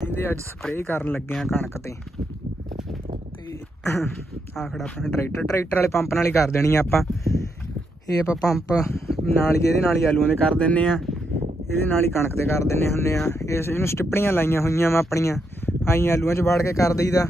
ਇਹਦੇ ਅੱਜ ਸਪਰੇਅ ਕਰਨ ਲੱਗੇ ਆ ਕਣਕ ਤੇ। ਤੇ ਆ ਖੜਾ ਆਪਣਾ ਟਰੈਕਟਰ ਟਰੈਕਟਰ ਵਾਲੇ ਪੰਪ ਨਾਲ ਹੀ ਕਰ ਦੇਣੀ ਆ ਆਪਾਂ। ਇਹ ਆਪਾਂ ਪੰਪ ਨਾਲ ਹੀ, ਇਹਦੇ ਨਾਲ ਹੀ ਆਲੂਆਂ ਦੇ ਕਰ ਦਿੰਨੇ ਆ। ਇਹਦੇ ਨਾਲ ਹੀ ਕਣਕ 'ਤੇ ਕਰ ਦਿੰਨੇ ਹੁੰਨੇ ਆ। ਇਸ, ਇਹਨੂੰ ਸਟਿੱਪਣੀਆਂ ਲਾਈਆਂ ਹੋਈਆਂ ਵਾ ਆਪਣੀਆਂ। ਆਈ ਆਲੂਆਂ 'ਚ ਵਾੜ ਕੇ ਕਰ ਦਈਦਾ।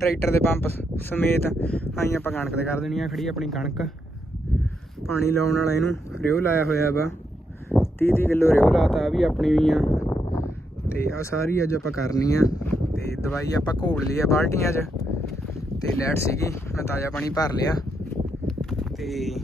ਟਰੈਕਟਰ ਦੇ ਪੰਪ ਸਮੇਤ ਆਈ ਆਪਾਂ ਕਣਕ 'ਤੇ ਕਰ ਦੇਣੀ ਆ ਖੜੀ ਆਪਣੀ ਕਣਕ। ਪਾਣੀ ਲਾਉਣ ਵਾਲਾ ਇਹਨੂੰ ਰਿਓ ਲਾਇਆ ਹੋਇਆ ਵਾ। 30 30 ਕਿਲੋ ਰਿਓ ਲਾਤਾ ਆ ਵੀ ਆਪਣੀ ਹੋਈ ਆ। ਤੇ ਆ ਸਾਰੀ ਅੱਜ ਆਪਾਂ ਕਰਨੀ ਆ ਤੇ ਦਵਾਈ ਆਪਾਂ ਘੋਲ ਲਈ ਆ ਬਾਲਟੀਆਂ 'ਚ ਤੇ ਲੈਟ ਸੀਗੀ, ਮੈਂ ਤਾਜ਼ਾ ਪਾਣੀ ਭਰ ਲਿਆ ਤੇ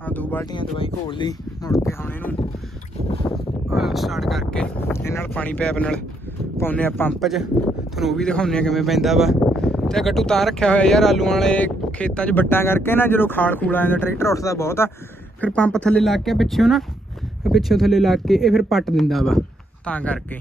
ਆ ਦੋ ਬਾਲਟੀਆਂ ਦਵਾਈ ਘੋਲ ਲਈ, ਮੁੜ ਕੇ ਹੁਣ ਇਹਨੂੰ ਸਟਾਰਟ ਕਰਕੇ ਇਹ ਨਾਲ ਪਾਣੀ ਪੈਪ ਨਾਲ ਪਾਉਨੇ ਆ ਪੰਪ 'ਚ। ਤੁਹਾਨੂੰ ਉਹ ਵੀ ਦਿਖਾਉਨੇ ਆ ਕਿਵੇਂ ਪੈਂਦਾ ਵਾ। ਤੇ ਗੱਟੂ ਤਾਂ ਰੱਖਿਆ ਹੋਇਆ ਯਾਰ ਆਲੂਆਂ ਵਾਲੇ ਖੇਤਾਂ 'ਚ ਬੱਟਾਂ ਕਰਕੇ ਨਾ, ਜਦੋਂ ਖਾਲ ਖੂਲ ਆ ਜਾਂਦਾ, ਟਰੈਕਟਰ ਉੱਠਦਾ ਬਹੁਤ ਆ। ਫਿਰ ਪੰਪ ਥੱਲੇ ਲਾ ਕੇ ਪਿੱਛੋਂ ਨਾ, ਪਿੱਛੋਂ ਥੱਲੇ ਲਾ ਕੇ ਇਹ ਫਿਰ ਪੱਟ ਦਿੰਦਾ ਵਾ। ਤਾਂ ਕਰਕੇ।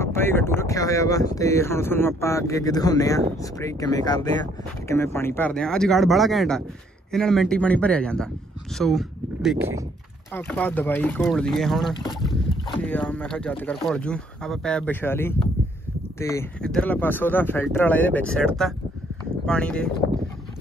ਆਪਾਂ ਇਹ ਗੱਟੂ ਰੱਖਿਆ ਹੋਇਆ ਵਾ ਤੇ ਹੁਣ ਤੁਹਾਨੂੰ ਆਪਾਂ ਅੱਗੇ ਅੱਗੇ ਦਿਖਾਉਨੇ ਆ ਸਪਰੇਅ ਕਿਵੇਂ ਕਰਦੇ ਆ ਤੇ ਕਿਵੇਂ ਪਾਣੀ ਭਰਦੇ ਆ ਅੱਜ ਗਾੜ ਬੜਾ ਘੈਂਟ ਆ। ਇਹ ਨਾਲ ਮਿੰਟੀ ਪਾਣੀ ਭਰਿਆ ਜਾਂਦਾ। ਸੋ ਦੇਖੇ। ਆਪਾਂ ਦਵਾਈ ਘੋਲ ਲਈਏ ਹੁਣ। ਤੇ ਆ ਮੈਂ ਕਿਹਾ ਜਦ ਕਰ ਘੋਲ ਜੂ। ਆਪਾਂ ਪੈਪ ਵਿਛਾ ਲਈ। ਤੇ ਇਧਰਲਾ ਪਾਸਾ ਉਹਦਾ ਫਿਲਟਰ ਵਾਲਾ ਇਹਦੇ ਵਿੱਚ ਸਿੱਟਤਾ ਪਾਣੀ ਦੇ।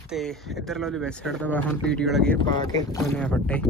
ਤੇ ਇਧਰਲਾ ਉਹਦੇ ਵਿੱਚ ਸਿੱਟਦਾ ਵਾ। ਹੁਣ ਪੀਟੀ ਵਾਲਾ ਗੇਅਰ ਪਾ ਕੇ ਉਹਨੇ ਫੱਟੇ।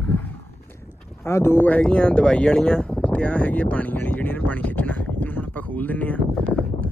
ਆ ਦੋ ਹੈਗੀਆਂ ਦਵਾਈ ਵਾਲੀਆਂ। ਤੇ ਆ ਹੈਗੀ ਆ ਪਾਣੀ ਵਾਲੀ ਜਿਹੜੀਆਂ ਨੇ ਪਾਣੀ ਖਿੱਚਣਾ ਇਹਨੂੰ ਹੁਣ ਆਪਾਂ ਖੋਲ ਦਿੰਨੇ ਆ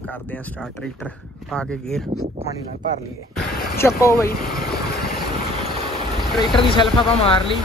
ਕਰਦੇ ਆ ਸਟਾਰਟ ਟਰੈਕਟਰ ਪਾ ਕੇ ਗੇਅਰ ਪਾਣੀ ਨਾਲ ਭਰ ਲਈਏ। ਚੱਕੋ ਬਈ। ਟਰੈਕਟਰ ਦੀ ਸੈਲਫ ਆਪਾਂ ਮਾਰ ਲਈ।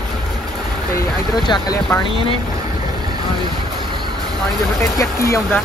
ਤੇ ਇਧਰੋਂ ਚੱਕ ਲਿਆ ਪਾਣੀ ਇਹਨੇ। ਪਾਣੀ ਦੇ ਫਟੇ ਚੱਕੀ ਆਉਂਦਾ।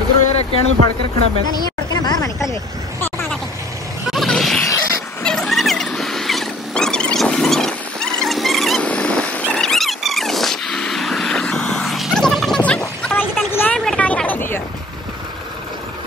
ਇਧਰੋਂ ਯਾਰ ਇੱਕ ਨੂੰ ਫੜ ਕੇ ਰੱਖਣਾ ਪੈਂਦਾ। ਨਹੀਂ ਮੁੜ ਕੇ ਨਾ ਬਾਹਰ ਨਾ ਨਿਕਲ ਜਵੇ ਹੁੰਦੀ ਆ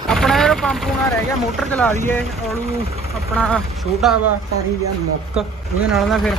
ਆਪਣਾ ਇਹ ਪੰਪ ਹੋਣਾ ਰਹਿ ਗਿਆ, ਮੋਟਰ ਚਲਾ ਦਈਏ ਔਲੂ ਆਪਣਾ ਛੋਟਾ ਵਾ ਪਾਣੀ ਗਿਆ ਮੁੱਕ। ਉਹਦੇ ਨਾਲ ਨਾ ਫਿਰ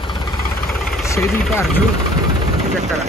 ਸੇਦੀ ਭਰ ਜੂ। ਇਹ ਚੱਕਰ ਆ?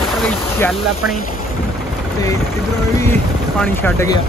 ਮੋਟਰ ਚੱਲ ਆਪਣੀ। ਤੇ ਇਧਰੋਂ ਇਹ ਵੀ ਪਾਣੀ ਛੱਡ ਗਿਆ।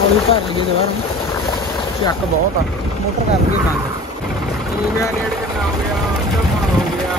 ਔਲੂ ਭਰ ਲਈਏ ਦੁਬਾਰਾ। ਚੱਕ ਬਹੁਤ ਆ। ਮੋਟਰ ਕਰ ਦਈਏ ਬੰਦ। ਹੋ ਗਿਆ ਡੇਢ ਘੰਟਾ ਹੋ ਗਿਆ ਅੱਧਾ ਹੋ ਗਿਆ।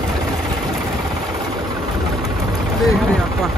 ਦੇਖਦੇ ਹਾਂ ਆਪਾਂ।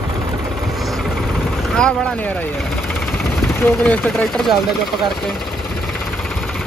ਆਹ ਬੜਾ ਨੇਰਾ ਯਾਰ। ਚੋਕ ਰੇਸ ਤੇ ਟਰੈਕਟਰ ਚੱਲਦਾ ਚੁੱਪ ਕਰਕੇ?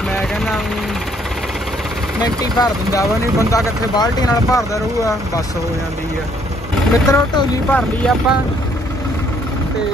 ਮੈਂ ਕਹਿੰਦਾ ਮਿੰਟੀ ਭਰ ਦਿੰਦਾ ਵਾ ਨਹੀਂ ਬੰਦਾ ਕਿੱਥੇ ਬਾਲਟੀ ਨਾਲ ਭਰਦਾ ਰਹੂਗਾ ਬਸ ਹੋ ਜਾਂਦੀ ਆ। ਮਿੱਤਰੋ ਢੋਲੀ ਭਰ ਲਈ ਆਪਾਂ। ਤੇ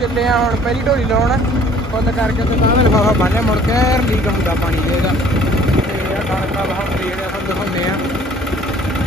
ਚੱਲੇ ਆ ਹੁਣ ਪਹਿਲੀ ਢੋਲੀ ਲਾਉਣ। ਫੁੱਲ ਕਰਕੇ ਤੇ ਤਾਂ ਲਿਫਾਫਾ ਬੰਨਿਆ ਮੁੜ ਕੇ ਲੀਕ ਹੁੰਦਾ ਪਾਣੀ ਦੇ ਇਹਦਾ। ਤੇ ਆ ਕਣਕਾਂ ਬਾਹਰ ਦੇ ਰਿਹਾ ਤੁਹਾਨੂੰ ਦਿਖਾਉਂਦੇ ਆ।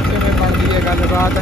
ਕਿਵੇਂ ਬਣਦੀ ਹੈ ਗੱਲਬਾਤ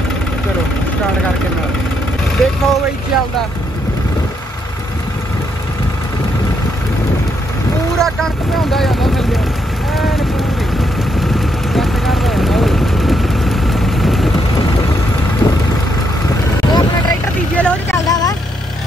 ਚਲੋ ਸਟਾਰਟ ਕਰਕੇ ਨਾਲ ਦੇਖੋ ਬਈ ਚੱਲਦਾ ਪੂਰਾ ਕਣਕ ਭਿਉਂਦਾ ਜਾਂਦਾ ਥੱਲੇ ਐਨ ਪੂਰੀ ਜੱਟ ਕਰਦਾ ਜਾਂਦਾ ਓਏ ਇਹ ਆਪਣਾ ਟਰੈਕਟਰ ਤੀਜੇ ਲੋਡ ਚੱਲਦਾ ਵਾ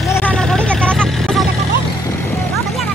ਮੇਰੇ ਖਿਆਲ ਨਾਲ ਥੋੜੀ ਚੱਕਰ ਆ ਸੱਤ ਸੌ ਚੱਕਰ ਦੇ ਤੇ ਬਹੁਤ ਵਧੀਆ ਵਾ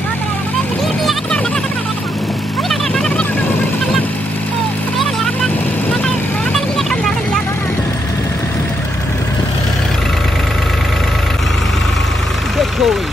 ਬਹੁਤ ਵਧੀਆ ਵਾ ਤੇ ਵੀਰ ਵੀ ਆ ਕੇ ਕਰਨਾ ਕਰਨਾ ਕਰਨਾ ਉਹ ਵੀ ਕਰਨਾ ਕਰਨਾ ਕਰਨਾ ਤੇ ਸਪੇਰ ਲਿਆ ਆਪਣਾ ਮੈਂ ਤਾਂ ਮੈਂ ਤਾਂ ਨਹੀਂ ਕੰਮ ਕਰ ਲਿਆ ਬਹੁਤ ਦੇਖੋ ਬਈ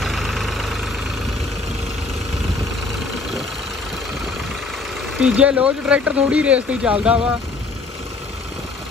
ਤੀਜੇ ਲੋਜ ਟਰੈਕਟਰ ਥੋੜੀ ਰੇਸ ਤੇ ਚੱਲਦਾ ਵਾ।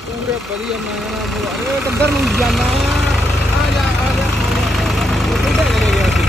ਪੂਰੇ ਵਧੀਆ ਮੈਂ ਨਾ ਮੁਹਾਰੇ ਕਿੱਧਰ ਨੂੰ ਜਾਣਾ ਆ। ਜਾ ਆ ਜਾ ਕਿੱਧਰ ਚਲੇ ਗਿਆ ਸੀ।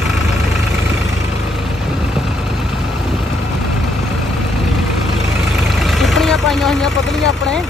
ਟਿੱਪਣੀਆਂ ਪਾਈਆਂ ਹੋਈਆਂ, ਪਤਲੀਆਂ ਆਪਣੇ।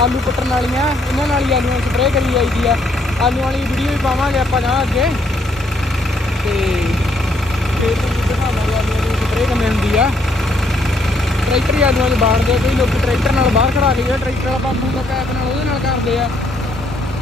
ਆਲੂ ਪੱਟਣ ਵਾਲੀਆਂ, ਇਹਨਾਂ ਨਾਲ ਹੀ ਆਲੂਆਂ ਸਪਰੇਅ ਕਰੀ ਜਾਈਦੀ ਆ। ਆਲੂ ਵਾਲੀ ਵੀਡੀਓ ਵੀ ਪਾਵਾਂਗੇ ਆਪਾਂ ਨਾ ਅੱਗੇ। ਤੇ ਫੇਰ ਤੁਹਾਨੂੰ ਦਿਖਾਵਾਂਗੇ ਆਲੂਆਂ ਦੀ ਸਪਰੇਅ ਕਿਵੇਂ ਹੁੰਦੀ ਆ। ਟਰੈਕਟਰ ਹੀ ਆਲੂਆਂ 'ਚ ਬਾੜਦੇ ਆ, ਕਈ ਲੋਕ ਟਰੈਕਟਰ ਨਾਲ ਬਾਹਰ ਖੜਾ ਕੇ ਜਿਹੜਾ ਟਰੈਕਟਰ ਵਾਲਾ ਬੰਬੂ ਦਾ ਕੈਪ ਨਾਲ ਉਹਦੇ ਨਾਲ ਕਰਦੇ ਆ,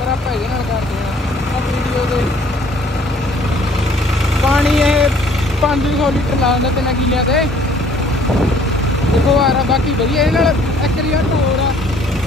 ਪਰ ਆਪਾਂ ਇਹਦੇ ਨਾਲ ਕਰਦੇ ਆ। ਆ ਵੀਡੀਓ ਦੇ। ਪਾਣੀ ਇਹ 500 ਲੀਟਰ ਲਾ ਦਿੰਦਾ ਤਿੰਨ ਕਿੱਲਿਆਂ ਤੇ। ਦੇਖੋ ਆ ਰਾ ਬਾਕੀ ਵਧੀਆ ਇਹ ਨਾਲ ਇੱਕ ਰਿਆ ਹੋਰ ਆ।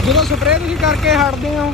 ਜਦੋਂ ਸਪਰੇਅ ਤੁਸੀਂ ਕਰਕੇ ਹਟਦੇ ਹੋ,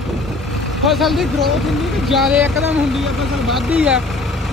ਫਸਲ ਦੀ ਗਰੋਥ ਇੰਨੀ ਕਿ ਜ਼ਿਆਦਾ ਇੱਕਦਮ ਹੁੰਦੀ ਆ, ਫਸਲ ਵੱਧਦੀ ਆ।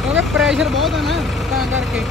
ਕਿਉਂਕਿ ਪ੍ਰੈਸ਼ਰ ਬਹੁਤ ਆ ਨਾ, ਤਾਂ ਕਰਕੇ।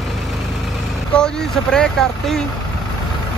ਕੋ ਜੀ ਸਪਰੇਅ ਕਰਤੀ।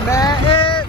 ਮੈਂ ਇਹ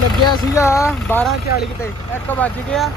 ਲੱਗਿਆ ਸੀਗਾ 12:40 ਤੇ 1 ਵੱਜ ਗਿਆ।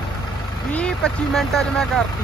20 25 ਮਿੰਟਾਂ 'ਚ ਮੈਂ ਕਰਤੀ।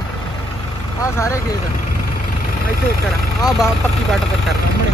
ਆ ਸਾਰੇ ਖੇਤ। ਇੱਥੇ ਕਰ। ਆ ਬਾ ਪੱਕੀ ਵੱਟ ਤੇ ਕਰਦਾ ਹੁਣੇ।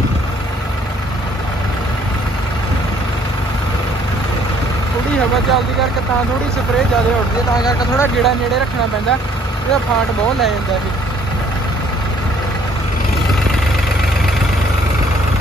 ਠੰਡੀ ਹਵਾ ਚੱਲਦੀ ਕਰਕੇ ਤਾਂ ਥੋੜੀ ਸਪਰੇਅ ਜ਼ਿਆਦਾ ਉੱਡਦੀ ਤਾਂ ਕਰਕੇ ਥੋੜਾ ਗੇੜਾ ਨੇੜੇ ਰੱਖਣਾ ਪੈਂਦਾ। ਇਹਦਾ ਫਾਂਟ ਬਹੁਤ ਲੈ ਜਾਂਦਾ ਇਹ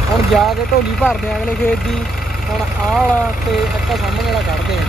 ਹੁਣ ਜਾ ਕੇ ਢੋਲੀ ਭਰਦੇ ਆ ਅਗਲੇ ਖੇਤ ਦੀ। ਹੁਣ ਆਹ ਵਾਲਾ ਤੇ ਇੱਕ ਸਾਹਮਣੇ ਵਾਲਾ ਕੱਢਦੇ ਆ।